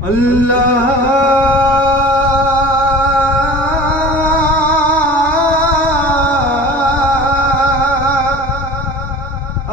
ਅੱਲਾ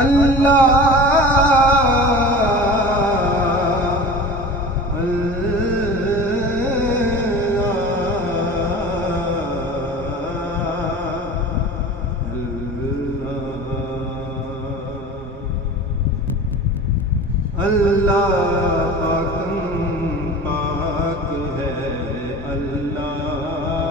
ਅੱਲਾ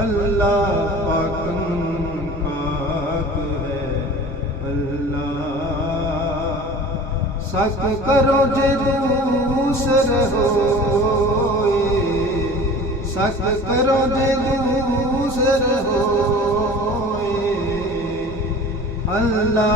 ਅੱਲਾ ਪਾਕਮ ਪਾਕ ਹੈ। ਅੱਲਾ ਸਤ ਕਰੋ ਜੇ ਦੂਸਰ ਹੋਏ। ਸਤ ਕਰੋ ਜੇ ਦੂਸਰ ਹੋਏ। ਅੱਲਾ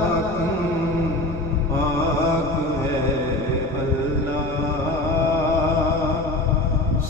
ਪਾਕ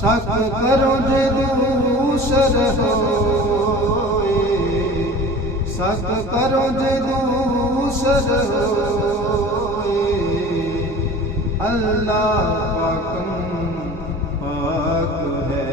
ਸਖ ਕਰੋ ਜੇ ਦੂਸਰ ਹੋਏ। ਸ਼ਖ ਕਰੋ ਜੇ ਦੂਸਰ ਹੋਏ। ਅੱਲਾ ਪਾਕਮ ਪਾਕ ਹੈ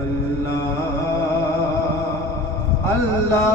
ਅੱਲਾ ਅੱਲਾ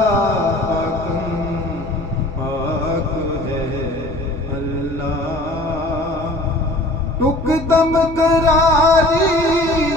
ਟੁਕ ਕਰਾਰੀ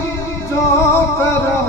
ਜੋ ਕਰਾਂ।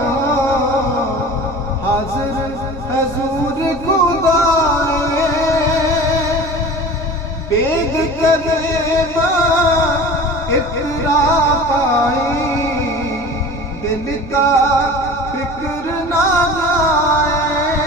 ਹਾਜ਼ਰ ਹਜ਼ੂਰ ਖੁਦਾਏ ਬੇਗ ਕਰੇ ਇਕਰਾ ਪਾਈ ਦਿਲ का ਫਿਕਰ ਨਾ ਜਾਏ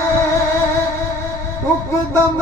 ਟੁਕ ਦਮ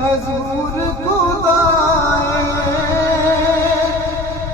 ਹਜ਼ੂਰ ਖੁਦਾਏ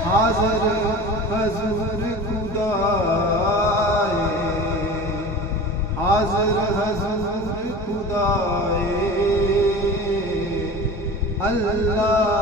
ਹਾਜ਼ਰ ਹਜ਼ੂਰ ਖੁਦਾਏ ਹਾਜ਼ਰ ਹਜ਼ੂਰ ਖੁਦਾਏ ਅੱਲਾ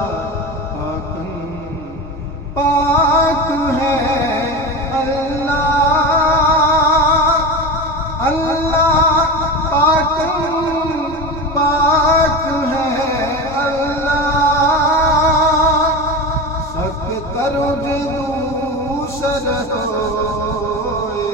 ਦੂਸਰ ਹੋਏ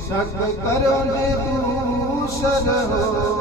ਸਕ ਕਰੋ ਜੇ ਦੂਸਰ ਹੋਏ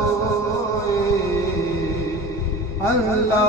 ਅੱਲਾ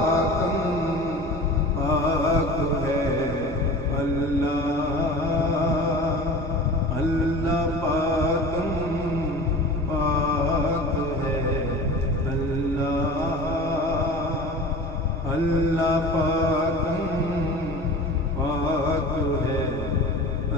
ਪਾਕਮ ਪਾਕ ਹੈ ਅੱਲਾ ਅੱਲਾ ਪਾਕਮ ਪਾਕ ਹੈ ਅੱਲਾ ਅੱਲਾ ਪਾਕ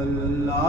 ਅੱਲਾ